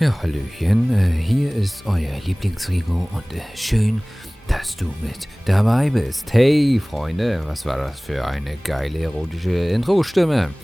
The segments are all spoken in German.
Ja, Hallöchen, äh, hier ist euer Lieblingsrigo und äh, schön, dass du mit dabei bist. Hey, Freunde, was war das für eine geile erotische Intro-Stimme?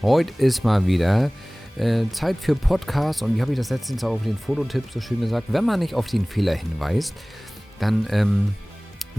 Heute ist mal wieder äh, Zeit für Podcast und wie habe ich das letztens auch auf den Fototipp so schön gesagt, wenn man nicht auf den Fehler hinweist, dann ähm,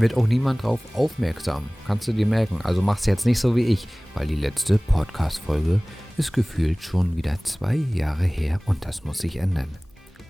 wird auch niemand drauf aufmerksam. Kannst du dir merken. Also mach's jetzt nicht so wie ich, weil die letzte Podcast-Folge ist gefühlt schon wieder zwei Jahre her und das muss sich ändern.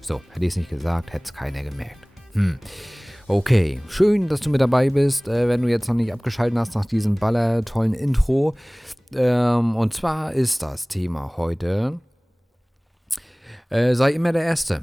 So, hätte ich es nicht gesagt, hätte es keiner gemerkt. Hm. Okay, schön, dass du mit dabei bist, äh, wenn du jetzt noch nicht abgeschaltet hast nach diesem baller tollen Intro. Ähm, und zwar ist das Thema heute, äh, sei immer der Erste.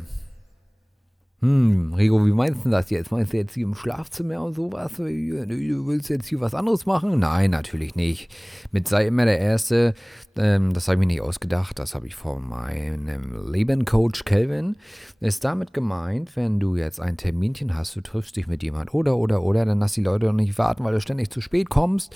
Hm, Rigo, wie meinst du das jetzt? Meinst du jetzt hier im Schlafzimmer und sowas? Du willst jetzt hier was anderes machen? Nein, natürlich nicht. Mit sei immer der Erste, ähm, das habe ich mir nicht ausgedacht, das habe ich von meinem Lebencoach Kelvin. Ist damit gemeint, wenn du jetzt ein Terminchen hast, du triffst dich mit jemand oder, oder, oder, dann lass die Leute doch nicht warten, weil du ständig zu spät kommst.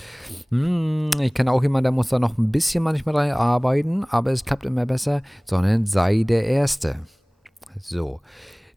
Hm, ich kenne auch jemanden, der muss da noch ein bisschen manchmal dran arbeiten, aber es klappt immer besser, sondern sei der Erste. So.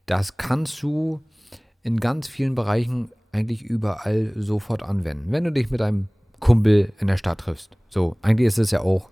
Das kannst du in ganz vielen Bereichen eigentlich überall sofort anwenden. Wenn du dich mit einem Kumpel in der Stadt triffst. So, eigentlich ist es ja auch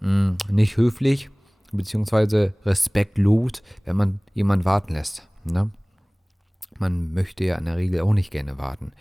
mh, hm, nicht höflich, beziehungsweise respektlos, wenn man jemanden warten lässt. Ne? Man möchte ja in der Regel auch nicht gerne warten.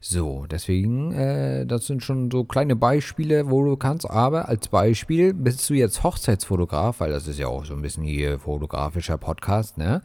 So, deswegen, äh, das sind schon so kleine Beispiele, wo du kannst. Aber als Beispiel bist du jetzt Hochzeitsfotograf, weil das ist ja auch so ein bisschen hier fotografischer Podcast, ne?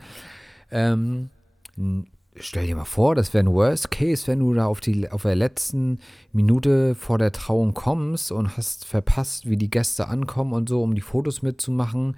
Ähm, stell dir mal vor, das wäre ein Worst Case, wenn du da auf, die, auf der letzten Minute vor der Trauung kommst und hast verpasst, wie die Gäste ankommen und so, um die Fotos mitzumachen.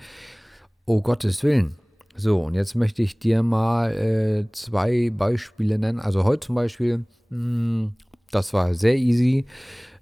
Oh Gottes Willen. So, und jetzt möchte ich dir mal äh, zwei Beispiele nennen. Also heute zum Beispiel, mh, hm, das war sehr easy.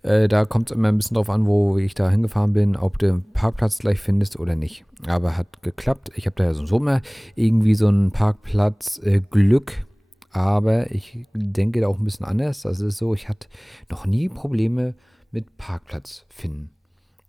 Äh, da kommt es immer ein bisschen drauf an, wo ich da hingefahren bin, ob du einen Parkplatz gleich findest oder nicht. Aber hat geklappt. Ich habe da ja so immer irgendwie so einen Parkplatz äh, Glück. Aber ich denke da auch ein bisschen anders. Das ist so, ich hatte noch nie Probleme mit Parkplatz finden.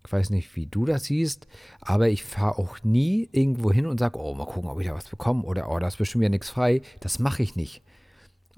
Ich weiß nicht, wie du das siehst, aber ich fahre auch nie irgendwo hin und sage, oh, mal gucken, ob ich da was bekomme oder oh, da ist bestimmt ja nichts frei. Das mache ich nicht.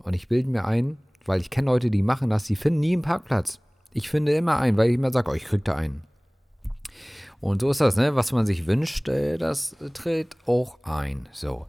Und ich bilde mir ein, weil ich kenne Leute, die machen das, die finden nie einen Parkplatz. Ich finde immer einen, weil ich immer sage, oh, ich krieg da einen. Und so ist das, ne? Was man sich wünscht, äh, das tritt auch ein. So.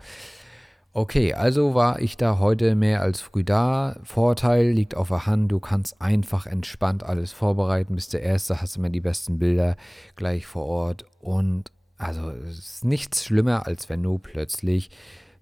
Okay, also war ich da heute mehr als früh da. Vorteil liegt auf der Hand, du kannst einfach entspannt alles vorbereiten. Bist der Erste, hast immer die besten Bilder gleich vor Ort. Und also es ist nichts schlimmer, als wenn du plötzlich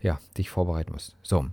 ja, dich vorbereiten musst. So.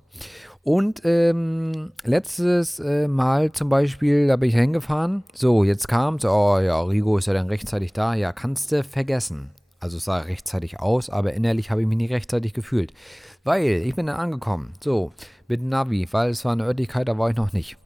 Und ähm, letztes äh, Mal zum Beispiel, da bin ich hingefahren. So, jetzt kam es, oh ja, Rigo ist ja dann rechtzeitig da. Ja, kannst du vergessen. Also es sah rechtzeitig aus, aber innerlich habe ich mich nicht rechtzeitig gefühlt. Weil ich bin dann angekommen. So, mit Navi, weil es war eine Örtlichkeit, da war ich noch nicht.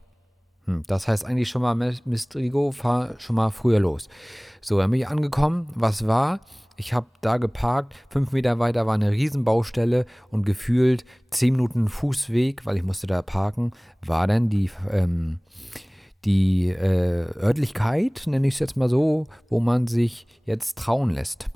Hm, das heißt eigentlich schon mal, Mist Rigo, fahr schon mal früher los. So, dann bin ich angekommen. Was war? Ich habe da geparkt, fünf Meter weiter war eine Riesenbaustelle und gefühlt zehn Minuten Fußweg, weil ich musste da parken, war dann die, ähm, die äh, Örtlichkeit, nenne ich es jetzt mal so, wo man sich jetzt trauen lässt.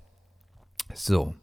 So,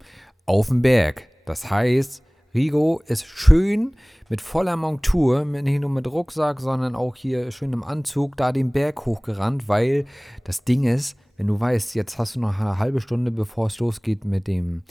auf dem Berg. Das heißt, Rigo ist schön mit voller Montur, nicht nur mit Rucksack, sondern auch hier schön im Anzug, da den Berg hochgerannt, weil das Ding ist, wenn du weißt, jetzt hast du noch eine halbe Stunde, bevor es losgeht mit, dem,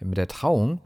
mit der Trauung,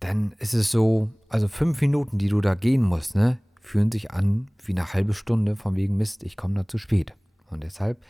dann ist es so, also fünf Minuten, die du da gehen musst, ne, fühlen sich an wie eine halbe Stunde von wegen Mist, ich komme da zu spät. Und deshalb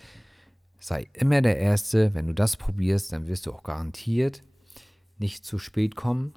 sei immer der Erste, wenn du das probierst, dann wirst du auch garantiert nicht zu spät kommen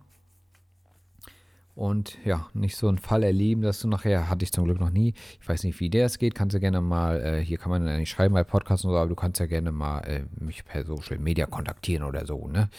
und ja, nicht so einen Fall erleben, dass du nachher, hatte ich zum Glück noch nie, ich weiß nicht, wie der es geht, kannst du gerne mal, äh, hier kann man ja nicht schreiben bei Podcasts und so, aber du kannst ja gerne mal äh, mich per Social Media kontaktieren oder so, ne?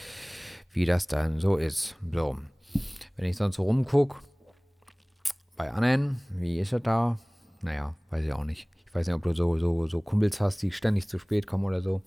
Wie das dann so ist. So, wenn ich sonst so rumgucke, bei anderen, wie ist das da? Naja, weiß ich auch nicht. Ich weiß nicht, ob du so, so, so Kumpels hast, die ständig zu spät kommen oder so.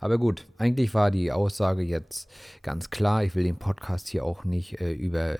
Aber gut, eigentlich war die Aussage jetzt ganz klar. Ich will den Podcast hier auch nicht äh, über,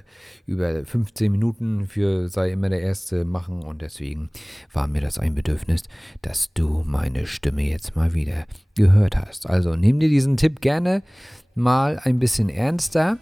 über 15 Minuten für sei immer der Erste machen und deswegen war mir das ein Bedürfnis, dass du meine Stimme jetzt mal wieder gehört hast. Also nimm dir diesen Tipp gerne mal ein bisschen ernster.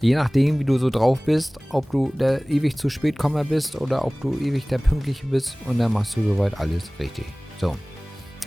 Je nachdem, wie du so drauf bist, ob du der ewig zu spät kommer bist oder ob du ewig der Pünktliche bist und dann machst du soweit alles richtig. So,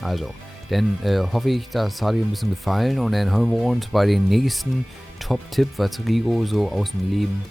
also, dann äh, hoffe ich, das hat dir ein bisschen gefallen und dann hören wir uns bei dem nächsten Top-Tipp, was Rigo so aus dem Leben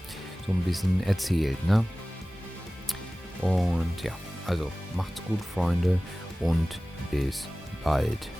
so ein bisschen erzählt. Ne? Und ja, also macht's gut, Freunde, und bis bald.